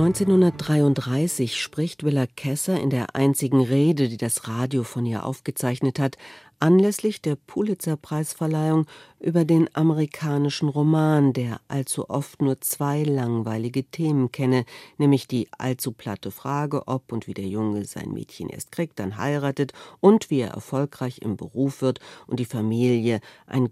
1933 spricht Willa Kesser in der einzigen Rede, die das Radio von ihr aufgezeichnet hat, anlässlich der Pulitzer-Preisverleihung über den amerikanischen Roman, der allzu oft nur zwei langweilige Themen kenne, nämlich die allzu platte Frage, ob und wie der Junge sein Mädchen erst kriegt, dann heiratet und wie er erfolgreich im Beruf wird und die Familie ein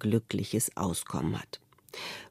glückliches Auskommen hat.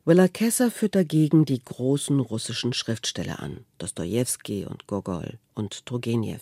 Willa Kesser führt dagegen die großen russischen Schriftsteller an, Dostojewski und Gogol und Turgenev.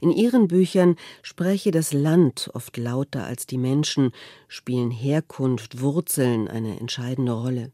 In ihren Büchern spreche das Land oft lauter als die Menschen, spielen Herkunft, Wurzeln eine entscheidende Rolle.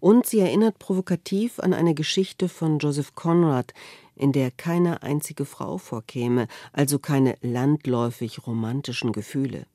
Und sie erinnert provokativ an eine Geschichte von Joseph Conrad, in der keine einzige Frau vorkäme, also keine landläufig romantischen Gefühle.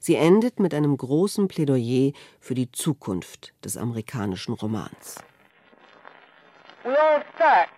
Sie endet mit einem großen Plädoyer für die Zukunft des amerikanischen Romans. We all start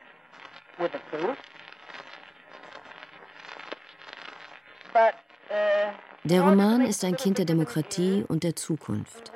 with a proof. Uh, der Roman ist ein Kind der Demokratie und der Zukunft.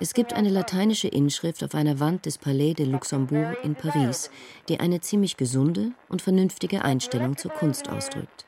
Es gibt eine lateinische Inschrift auf einer Wand des Palais de Luxembourg in Paris, die eine ziemlich gesunde und vernünftige Einstellung zur Kunst ausdrückt.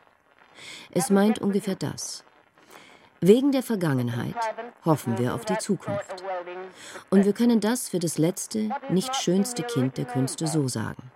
Es meint ungefähr das. Wegen der Vergangenheit hoffen wir auf die Zukunft. Und wir können das für das letzte, nicht schönste Kind der Künste so sagen.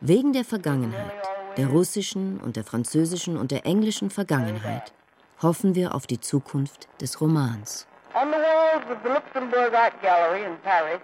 Wegen der Vergangenheit der russischen und der französischen und der englischen Vergangenheit hoffen wir auf die Zukunft des Romans. On the walls of the Art Gallery in Paris,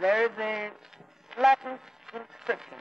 there is a Latin inscription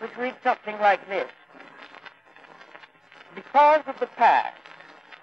which reads something like this. Because of the past,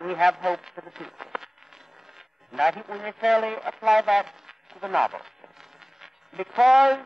we have hope for the future. And I think we may fairly apply that to the novel. Because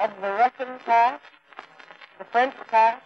of the Russian past, the French past,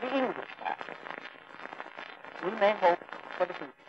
the English past. We may hope for the future.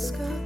Alaska.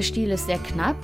Ihr Stil ist sehr knapp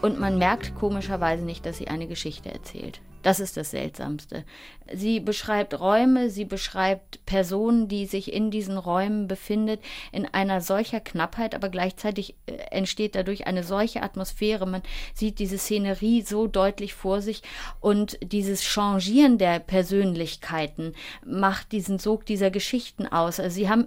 und man merkt komischerweise nicht, dass sie eine Geschichte erzählt. Das ist das Seltsamste. Sie beschreibt Räume, sie beschreibt Personen, die sich in diesen Räumen befindet, in einer solcher Knappheit, aber gleichzeitig äh, entsteht dadurch eine solche Atmosphäre. Man sieht diese Szenerie so deutlich vor sich und dieses Changieren der Persönlichkeiten macht diesen Sog dieser Geschichten aus. Also sie haben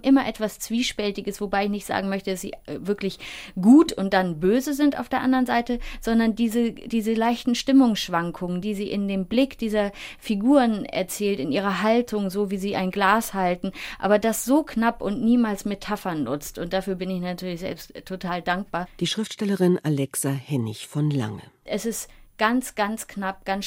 immer etwas Zwiespältiges, wobei ich nicht sagen möchte, dass sie äh, wirklich gut und dann böse sind auf der anderen Seite, sondern diese, diese leichten Stimmungsschwankungen, die sie in dem Blick dieser Figuren erzählt, in ihrer Haltung, so wie sie ein Glas halten, aber das so knapp und niemals Metaphern nutzt. Und dafür bin ich natürlich selbst total dankbar. Die Schriftstellerin Alexa Hennig von Lange. Es ist ganz, ganz knapp, ganz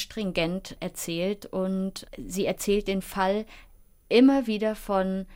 stringent erzählt und sie erzählt den Fall immer wieder von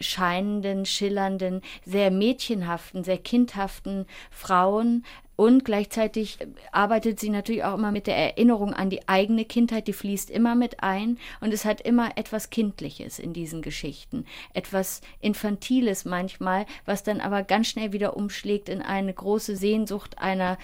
scheinenden, schillernden, sehr mädchenhaften, sehr kindhaften Frauen, und gleichzeitig arbeitet sie natürlich auch immer mit der Erinnerung an die eigene Kindheit, die fließt immer mit ein. Und es hat immer etwas Kindliches in diesen Geschichten. Etwas Infantiles manchmal, was dann aber ganz schnell wieder umschlägt in eine große Sehnsucht einer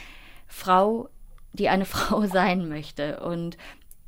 Frau, die eine Frau sein möchte. Und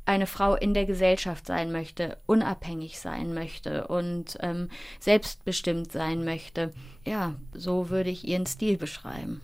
eine Frau in der Gesellschaft sein möchte, unabhängig sein möchte und ähm, selbstbestimmt sein möchte. Ja, so würde ich ihren Stil beschreiben.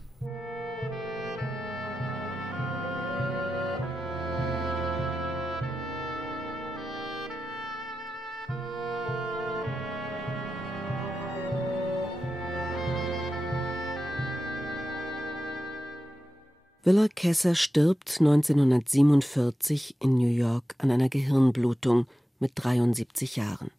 Willa Kesser stirbt 1947 in New York an einer Gehirnblutung mit 73 Jahren.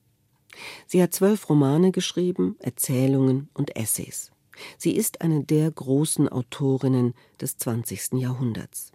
Sie hat zwölf Romane geschrieben, Erzählungen und Essays. Sie ist eine der großen Autorinnen des 20. Jahrhunderts.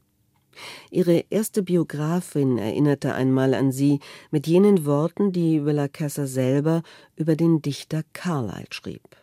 Ihre erste Biografin erinnerte einmal an sie mit jenen Worten, die Willa Kesser selber über den Dichter Carlyle schrieb.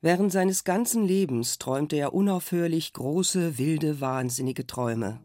Während seines ganzen Lebens träumte er unaufhörlich große, wilde, wahnsinnige Träume.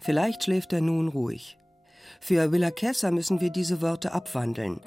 Vielleicht schläft er nun ruhig. Für Willa Kesser müssen wir diese Worte abwandeln.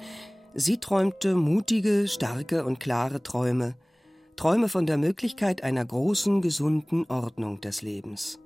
Sie träumte mutige, starke und klare Träume. Träume von der Möglichkeit einer großen, gesunden Ordnung des Lebens.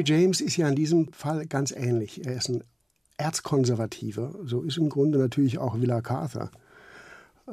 Henry James ist ja in diesem Fall ganz ähnlich. Er ist ein Erzkonservativer. So ist im Grunde natürlich auch Willa Carter.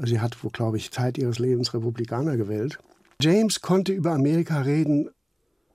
Sie hat, wo glaube ich, Zeit ihres Lebens Republikaner gewählt. James konnte über Amerika reden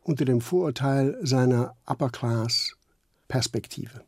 unter dem Vorurteil seiner Upper-Class-Perspektive.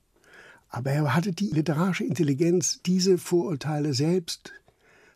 Aber er hatte die literarische Intelligenz, diese Vorurteile selbst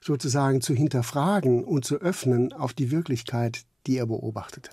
sozusagen zu hinterfragen und zu öffnen auf die Wirklichkeit, die er beobachtete.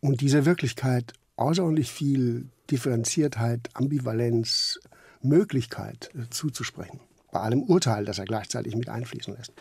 Und diese Wirklichkeit außerordentlich viel Differenziertheit, Ambivalenz, Möglichkeit äh, zuzusprechen. Bei allem Urteil, das er gleichzeitig mit einfließen lässt.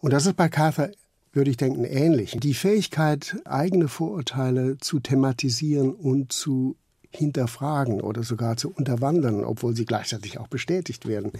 Und das ist bei Carter, würde ich denken, ähnlich. Die Fähigkeit, eigene Vorurteile zu thematisieren und zu hinterfragen oder sogar zu unterwandern, obwohl sie gleichzeitig auch bestätigt werden,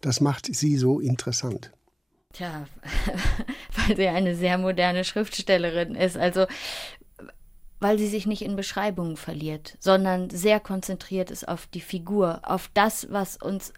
das macht sie so interessant. Tja, weil sie eine sehr moderne Schriftstellerin ist. Also weil sie sich nicht in Beschreibungen verliert, sondern sehr konzentriert ist auf die Figur, auf das, was uns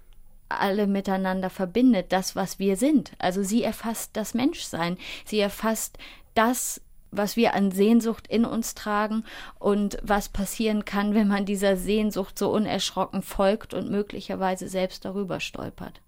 alle miteinander verbindet, das, was wir sind. Also sie erfasst das Menschsein, sie erfasst das, was wir an Sehnsucht in uns tragen und was passieren kann, wenn man dieser Sehnsucht so unerschrocken folgt und möglicherweise selbst darüber stolpert.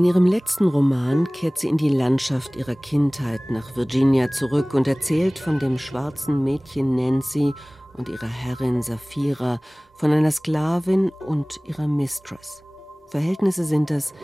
In ihrem letzten Roman kehrt sie in die Landschaft ihrer Kindheit nach Virginia zurück und erzählt von dem schwarzen Mädchen Nancy und ihrer Herrin Sapphira, von einer Sklavin und ihrer Mistress. Verhältnisse sind das,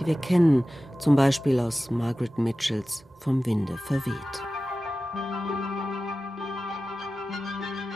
die wir kennen, zum Beispiel aus Margaret Mitchells Vom Winde verweht.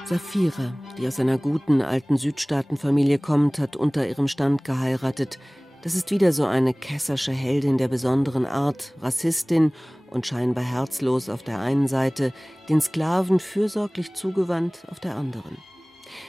Sapphira, die aus einer guten alten Südstaatenfamilie kommt, hat unter ihrem Stand geheiratet, Das ist wieder so eine kessersche Heldin der besonderen Art, Rassistin und scheinbar herzlos auf der einen Seite, den Sklaven fürsorglich zugewandt auf der anderen.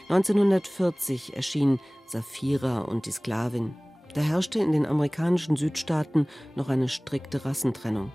1940 erschien Saphira und die Sklavin. Da herrschte in den amerikanischen Südstaaten noch eine strikte Rassentrennung.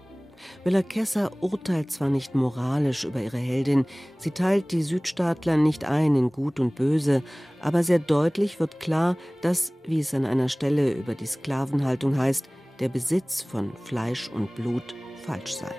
Kessa urteilt zwar nicht moralisch über ihre Heldin, sie teilt die Südstaatler nicht ein in Gut und Böse, aber sehr deutlich wird klar, dass, wie es an einer Stelle über die Sklavenhaltung heißt, der Besitz von Fleisch und Blut falsch sei.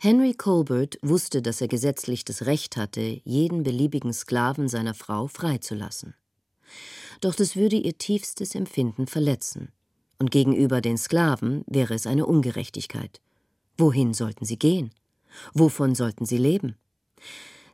Henry Colbert wusste, dass er gesetzlich das Recht hatte, jeden beliebigen Sklaven seiner Frau freizulassen. Doch das würde ihr tiefstes Empfinden verletzen. Und gegenüber den Sklaven wäre es eine Ungerechtigkeit. Wohin sollten sie gehen? Wovon sollten sie leben?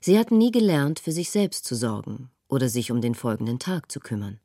Sie hatten nie gelernt, für sich selbst zu sorgen oder sich um den folgenden Tag zu kümmern.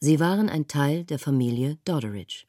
Sie waren ein Teil der Familie Doddridge.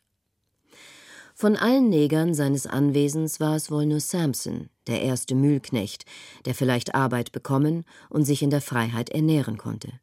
Von allen Negern seines Anwesens war es wohl nur Samson, der erste Mühlknecht, der vielleicht Arbeit bekommen und sich in der Freiheit ernähren konnte.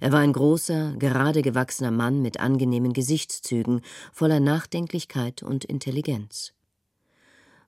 Er war ein großer, gerade gewachsener Mann mit angenehmen Gesichtszügen, voller Nachdenklichkeit und Intelligenz.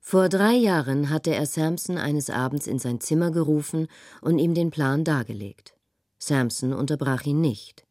Vor drei Jahren hatte er Samson eines Abends in sein Zimmer gerufen und ihm den Plan dargelegt. Samson unterbrach ihn nicht.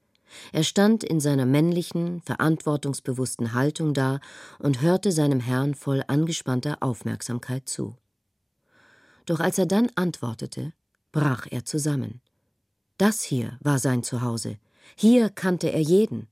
Er stand in seiner männlichen, verantwortungsbewussten Haltung da und hörte seinem Herrn voll angespannter Aufmerksamkeit zu. Doch als er dann antwortete, brach er zusammen. Das hier war sein Zuhause, hier kannte er jeden.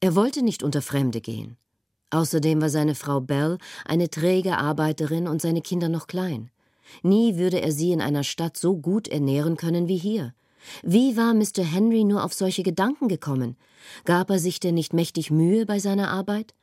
Er wollte nicht unter Fremde gehen. Außerdem war seine Frau Bell eine träge Arbeiterin und seine Kinder noch klein. Nie würde er sie in einer Stadt so gut ernähren können wie hier. Wie war Mr. Henry nur auf solche Gedanken gekommen? Gab er sich denn nicht mächtig Mühe bei seiner Arbeit?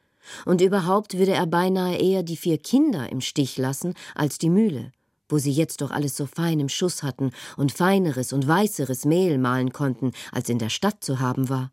Und überhaupt würde er beinahe eher die vier Kinder im Stich lassen als die Mühle, wo sie jetzt doch alles so fein im Schuss hatten und feineres und weißeres Mehl mahlen konnten, als in der Stadt zu haben war.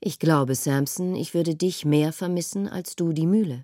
Ich glaube, Samson, ich würde dich mehr vermissen als du die Mühle.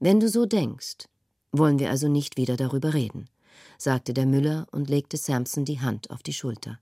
Wenn du so denkst, wollen wir also nicht wieder darüber reden sagte der Müller und legte Samson die Hand auf die Schulter.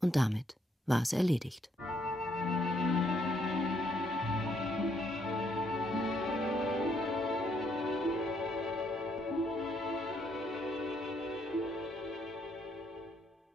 Und damit war es erledigt.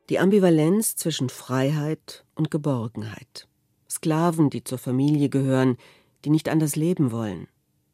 Die Ambivalenz zwischen Freiheit und Geborgenheit. Sklaven, die zur Familie gehören, die nicht anders leben wollen.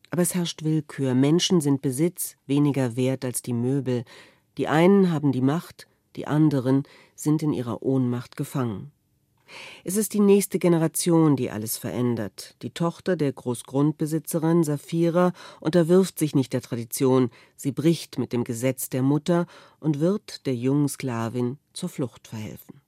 Aber es herrscht Willkür. Menschen sind Besitz, weniger wert als die Möbel, die einen haben die Macht, die anderen sind in ihrer Ohnmacht gefangen. Es ist die nächste Generation, die alles verändert. Die Tochter der Großgrundbesitzerin Saphira unterwirft sich nicht der Tradition, sie bricht mit dem Gesetz der Mutter und wird der jungen Sklavin zur Flucht verhelfen.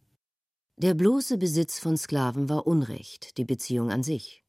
Der bloße Besitz von Sklaven war Unrecht, die Beziehung an sich.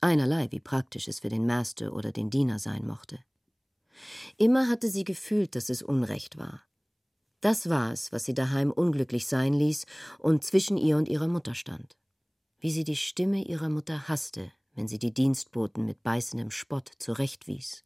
Einerlei, wie praktisch es für den Master oder den Diener sein mochte. Immer hatte sie gefühlt, dass es Unrecht war. Das war es, was sie daheim unglücklich sein ließ und zwischen ihr und ihrer Mutter stand. Wie sie die Stimme ihrer Mutter hasste, wenn sie die Dienstboten mit beißendem Spott zurechtwies.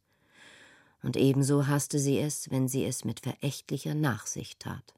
Und ebenso hasste sie es, wenn sie es mit verächtlicher Nachsicht tat.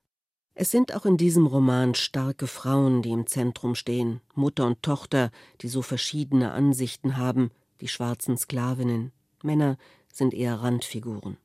Es sind auch in diesem Roman starke Frauen, die im Zentrum stehen, Mutter und Tochter, die so verschiedene Ansichten haben, die schwarzen Sklavinnen, Männer, sind eher Randfiguren.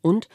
Und,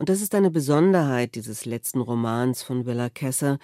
und das ist eine Besonderheit dieses letzten Romans von Willa Kesser,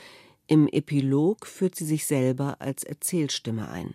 im Epilog führt sie sich selber als Erzählstimme ein.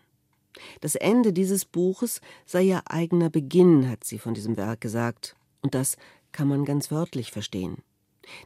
Das Ende dieses Buches sei ihr eigener Beginn, hat sie von diesem Werk gesagt, und das kann man ganz wörtlich verstehen.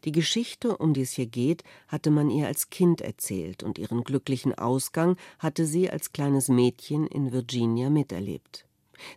Die Geschichte, um die es hier geht, hatte man ihr als Kind erzählt, und ihren glücklichen Ausgang hatte sie als kleines Mädchen in Virginia miterlebt.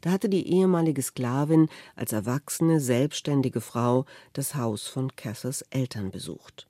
Da hatte die ehemalige Sklavin als erwachsene, selbstständige Frau das Haus von Cathers Eltern besucht.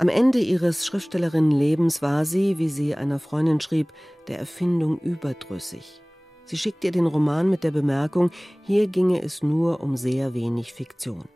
Am Ende ihres Schriftstellerinnenlebens war sie, wie sie einer Freundin schrieb, der Erfindung überdrüssig. Sie schickte ihr den Roman mit der Bemerkung, hier ginge es nur um sehr wenig Fiktion.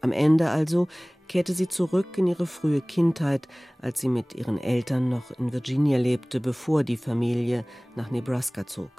Am Ende also kehrte sie zurück in ihre frühe Kindheit, als sie mit ihren Eltern noch in Virginia lebte, bevor die Familie nach Nebraska zog.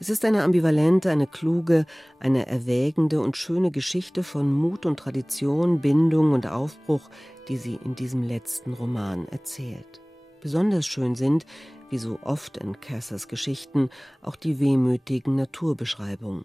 Es ist eine ambivalente, eine kluge, eine erwägende und schöne Geschichte von Mut und Tradition, Bindung und Aufbruch, die sie in diesem letzten Roman erzählt. Besonders schön sind, wie so oft in Cassers Geschichten, auch die wehmütigen Naturbeschreibungen.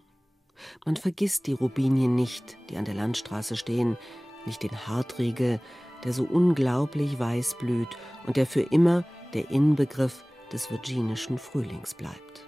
Man vergisst die Rubinien nicht, die an der Landstraße stehen, nicht den Hartriegel, der so unglaublich weiß blüht und der für immer der Inbegriff des virginischen Frühlings bleibt.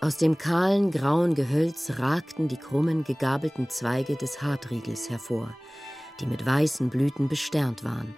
Aus dem kahlen, grauen Gehölz ragten die krummen, gegabelten Zweige des Hartriegels hervor, die mit weißen Blüten besternt waren,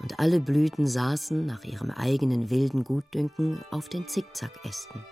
und alle Blüten saßen nach ihrem eigenen wilden Gutdünken auf den Zickzackästen.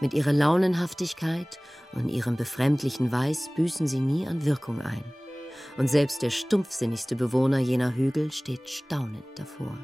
Mit ihrer Launenhaftigkeit und ihrem befremdlichen Weiß büßen sie nie an Wirkung ein. Und selbst der stumpfsinnigste Bewohner jener Hügel steht staunend davor.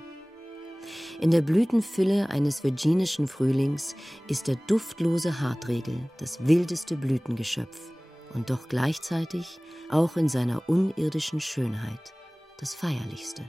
In der Blütenfülle eines virginischen Frühlings ist der duftlose Hartriegel das wildeste Blütengeschöpf und doch gleichzeitig auch in seiner unirdischen Schönheit das feierlichste.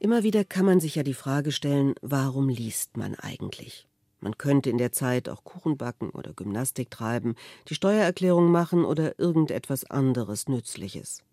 Immer wieder kann man sich ja die Frage stellen, warum liest man eigentlich? Man könnte in der Zeit auch Kuchen backen oder Gymnastik treiben, die Steuererklärung machen oder irgendetwas anderes Nützliches.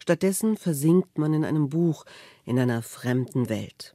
Stattdessen versinkt man in einem Buch, in einer fremden Welt.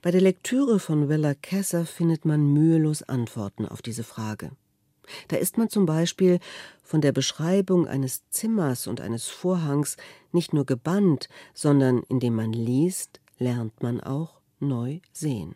Bei der Lektüre von Willa Kesser findet man mühelos Antworten auf diese Frage. Da ist man zum Beispiel von der Beschreibung eines Zimmers und eines Vorhangs nicht nur gebannt, sondern indem man liest, lernt man auch neu sehen.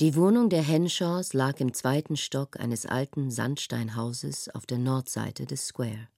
Die Wohnung der Henshaws lag im zweiten Stock eines alten Sandsteinhauses auf der Nordseite des Square.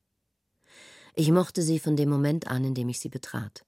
Ich mochte sie von dem Moment an, in dem ich sie betrat.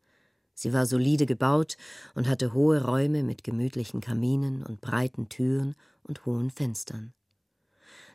Sie war solide gebaut und hatte hohe Räume mit gemütlichen Kaminen und breiten Türen und hohen Fenstern.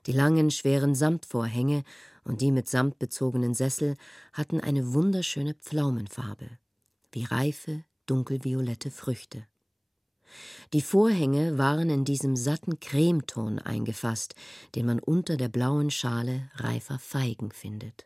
Die langen, schweren Samtvorhänge und die mit Samt bezogenen Sessel hatten eine wunderschöne Pflaumenfarbe, wie reife, dunkelviolette Früchte. Die Vorhänge waren in diesem satten Cremeton eingefasst, den man unter der blauen Schale reifer Feigen findet.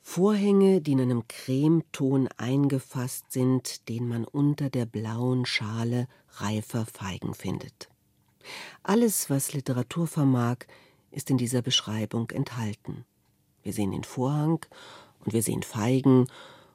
Vorhänge, die in einem Cremeton eingefasst sind, den man unter der blauen Schale reifer Feigen findet. Alles, was Literatur vermag, ist in dieser Beschreibung enthalten. Wir sehen den Vorhang und wir sehen Feigen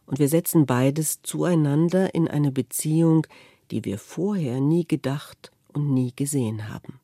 und wir setzen beides zueinander in eine Beziehung, die wir vorher nie gedacht und nie gesehen haben.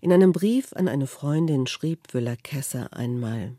In einem Brief an eine Freundin schrieb Willa Kesser einmal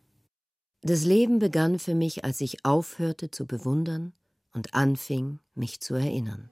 Das Leben begann für mich, als ich aufhörte zu bewundern und anfing, mich zu erinnern.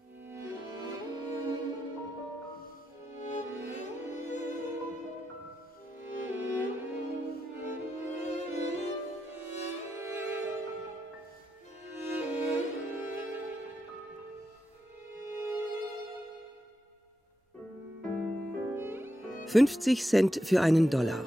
50 Cent für einen Dollar.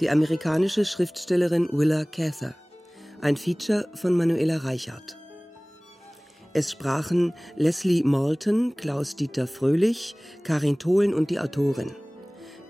Die amerikanische Schriftstellerin Willa Cather. Ein Feature von Manuela Reichert. Es sprachen Leslie Malton, Klaus-Dieter Fröhlich, Karin Tholen und die Autorin.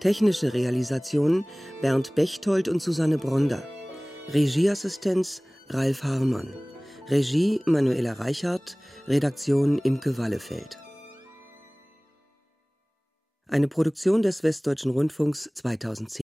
Technische Realisation Bernd Bechtold und Susanne Bronder. Regieassistenz Ralf Harmann. Regie Manuela Reichert. Redaktion Imke Wallefeld. Eine Produktion des Westdeutschen Rundfunks 2010.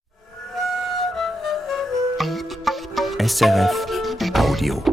SRF Audio.